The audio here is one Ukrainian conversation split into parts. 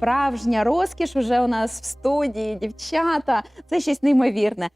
справжня розкіш уже у нас в студії, дівчата. Це щось неймовірне.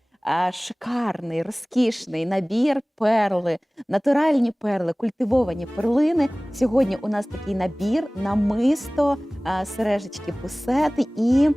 Шикарний, розкішний набір перли, натуральні перли, культивовані перлини. Сьогодні у нас такий набір намисто, сережечки пусети і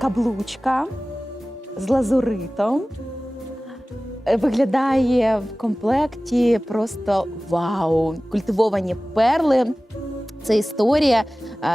каблучка з лазуритом. Виглядає в комплекті просто вау! Культивовані перли. Це історія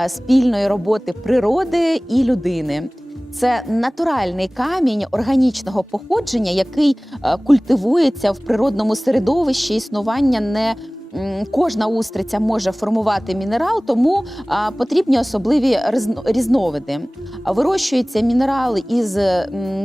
е, спільної роботи природи і людини. Це натуральний камінь органічного походження, який е, культивується в природному середовищі. Існування не кожна устриця може формувати мінерал, тому потрібні особливі різно- різновиди. Вирощуються мінерали із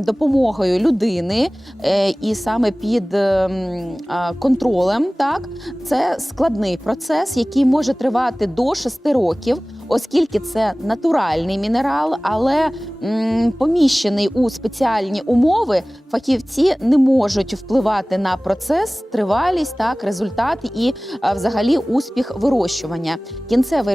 допомогою людини, е, і саме під е, м, а, контролем. Так, це складний процес, який може тривати до 6 років, оскільки це натуральний мінерал, але м, поміщений у спеціальні умови, фахівці не можуть впливати на процес, тривалість, так, результат і а, взагалі успіх вирощування. Кінцевий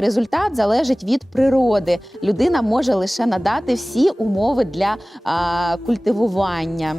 результат залежить від природи. Людина може лише надати всі умови для а, культивування.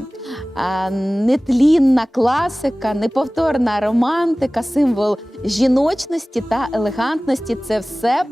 А, нетлінна класика, неповторна романтика, символ жіночності та елегантності це все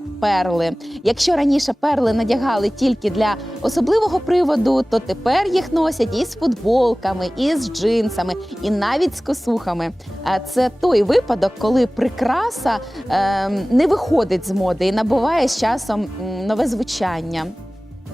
перли. Якщо раніше перли надягали тільки для особливого приводу, то тепер їх носять і з футболками, і з джинсами, і навіть з косухами. Це той випадок, коли прикраса ем, не виходить з моди і набуває з часом нове звучання.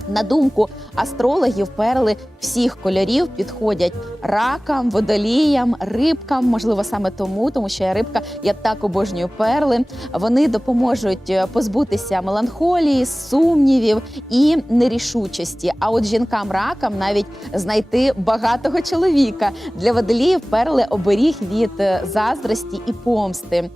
На думку астрологів, перли всіх кольорів підходять ракам, водоліям, рибкам. Можливо, саме тому, тому що я рибка, я так обожнюю перли. Вони допоможуть е, позбутися меланхолії, сумнівів і нерішучості. А от жінкам ракам навіть знайти багатого чоловіка. Для водоліїв перли оберіг від е, заздрості і помсти.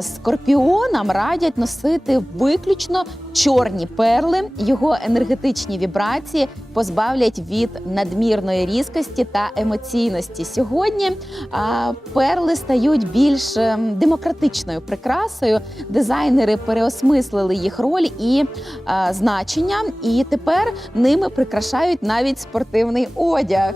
Скорпіонам радять носити виключно чорні перли. Його енергетичні вібрації позбавлять від надмірної різкості та емоційності. Сьогодні а, перли стають більш ем, демократичною прикрасою. Дизайнери переосмислили їх роль і а, значення, і тепер ними прикрашають навіть спортивний одяг.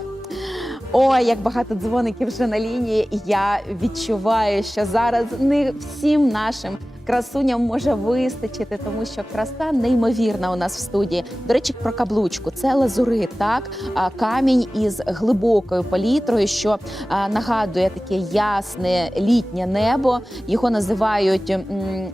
Ой, як багато дзвоників вже на лінії. Я відчуваю, що зараз не всім нашим красуням може вистачити, тому що краса неймовірна у нас в студії. До речі, про каблучку це лазурит, так камінь із глибокою палітрою, що нагадує таке ясне літнє небо. Його називають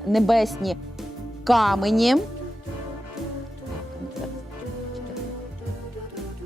небесні камені.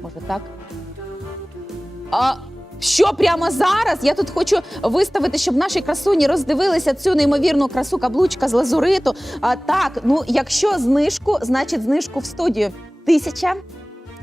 Може так? А що прямо зараз? Я тут хочу виставити, щоб наші красуні роздивилися цю неймовірну красу каблучка з лазуриту. А так, ну якщо знижку, значить знижку в студію. Тисяча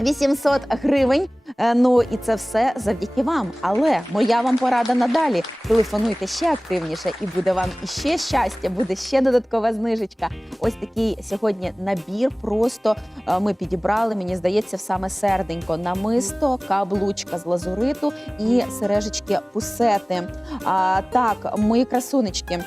800 гривень. Е, Ну і це все завдяки вам. Але моя вам порада надалі. Телефонуйте ще активніше, і буде вам іще щастя, буде ще додаткова знижечка. Ось такий сьогодні набір. Просто е, ми підібрали. Мені здається, саме серденько. Намисто, каблучка з лазуриту і сережечки пусети. А, так, мої красунечки,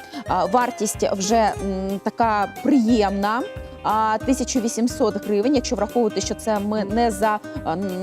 вартість вже така приємна. А 1800 гривень, якщо враховувати, що це ми не за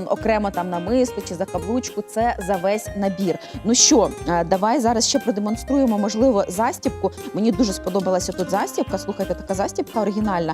окремо там намисто чи за каблучку, це за весь набір. Ну що, е, давай зараз ще продемонструємо, можливо, застібку. Мені дуже сподобалася тут застібка. Слухайте, така застібка оригінальна.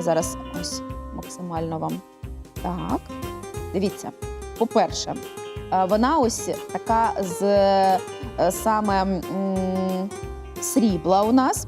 Зараз ось максимально вам так. Дивіться, по-перше, е, вона ось така з е, саме срібла у нас.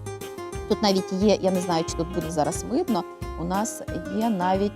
Тут навіть є, я не знаю, чи тут буде зараз видно. У нас є навіть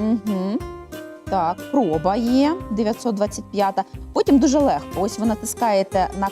угу, так, проба є 925. Потім дуже легко. Ось ви натискаєте на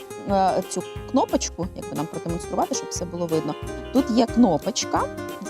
е, цю кнопочку, як би нам продемонструвати, щоб все було видно. Тут є кнопочка.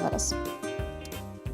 Зараз.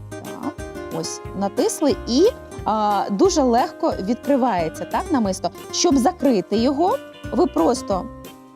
Так, ось натисли і а, дуже легко відкривається так, намисто. Щоб закрити його, ви просто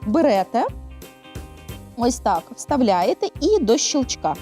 берете. Ось так вставляєте і до щелчка.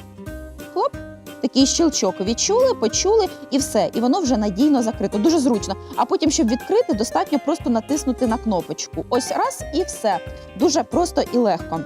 Хлоп, такий щелчок відчули, почули і все. І воно вже надійно закрито. Дуже зручно. А потім, щоб відкрити, достатньо просто натиснути на кнопочку. Ось раз і все. Дуже просто і легко.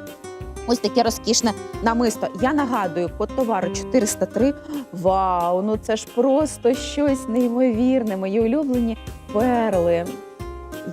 Ось таке розкішне намисто. Я нагадую, код товару 403. Вау, ну це ж просто щось неймовірне. Мої улюблені перли.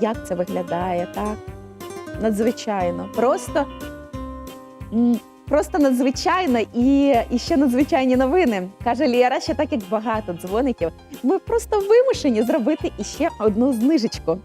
Як це виглядає, так? Надзвичайно. Просто, просто надзвичайно і, і ще надзвичайні новини. Каже Лєра, що так як багато дзвоників, ми просто вимушені зробити іще одну знижечку.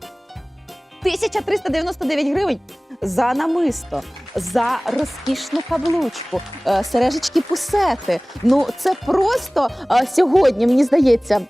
1399 гривень за намисто, за розкішну каблучку, е, сережечки пусети. Ну це просто е, сьогодні, мені здається.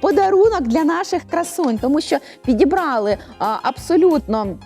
Подарунок для наших красунь, тому що підібрали абсолютно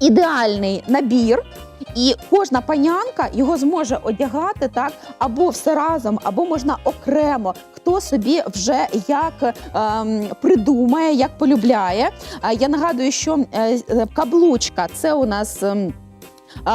ідеальний набір, і кожна панянка його зможе одягати так або все разом, або можна окремо. Хто собі вже як ем, придумає, як полюбляє. Я нагадую, що е, е, каблучка це у нас ем,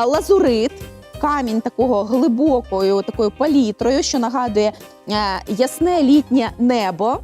лазурит. Камінь такого глибокою такою палітрою, що нагадує е, ясне літнє небо.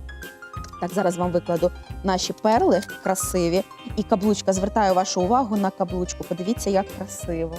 Так, зараз вам викладу наші перли красиві. І каблучка. Звертаю вашу увагу на каблучку. Подивіться, як красиво.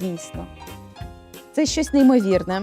Дійсно. Це щось неймовірне.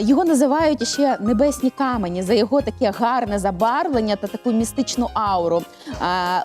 Його називають ще небесні камені за його таке гарне забарвлення та таку містичну ауру.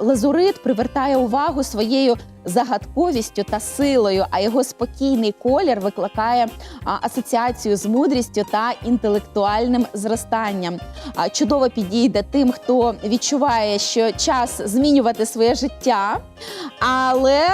Лазурит привертає увагу своєю загадковістю та силою, а його спокійний колір викликає асоціацію з мудрістю та інтелектуальним зростанням. Чудово підійде тим, хто відчуває, що час змінювати своє життя, але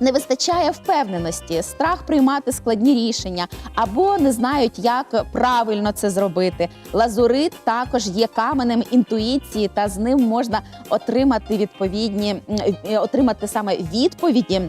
не вистачає впевненості, страх приймати складні рішення або не знають, як правильно це зробити. Лазурит також є каменем інтуїції, та з ним можна отримати відповідні е, отримати саме відповіді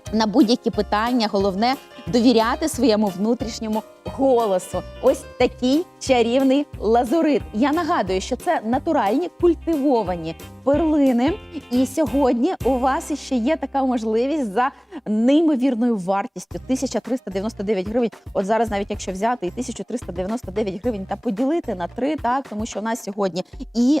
на будь-які питання. Головне довіряти своєму внутрішньому голосу. Ось такий чарівний лазурит. Я нагадую, що це натуральні культивовані перлини. І сьогодні у вас ще є така можливість за неймовірною вартістю 1399 гривень. От зараз, навіть якщо взяти і 1399 гривень та поділити на три, так тому що у нас сьогодні і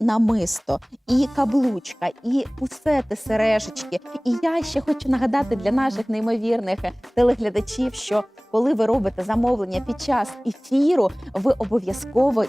намисто, і каблучка, і усети сережечки. І я ще хочу нагадати для наших неймовірних телеглядачів, що коли ви робите замовлення під час ефіру, ви обов'язково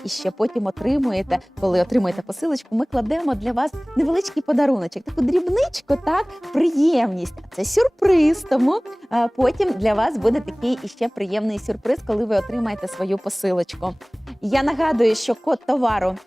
і ще потім отримуєте, коли отримуєте посилочку, ми кладемо для вас невеличкий подаруночок, таку дрібничку, так приємність. Це сюрприз. Тому е, потім для вас буде такий іще приємний сюрприз, коли ви отримаєте свою посилочку. Я нагадую, що код товару.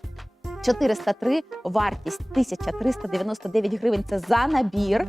403, вартість 1399 гривень. Це за набір.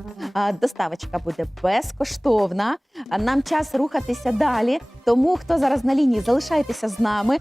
Доставочка буде безкоштовна. Нам час рухатися далі. Тому хто зараз на лінії, залишайтеся з нами.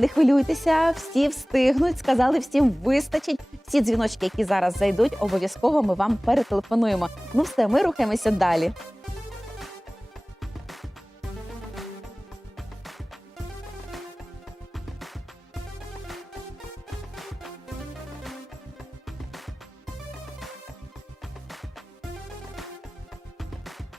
Не хвилюйтеся, всі встигнуть. Сказали, всім вистачить. Всі дзвіночки, які зараз зайдуть, обов'язково ми вам перетелефонуємо. Ну все, ми рухаємося далі.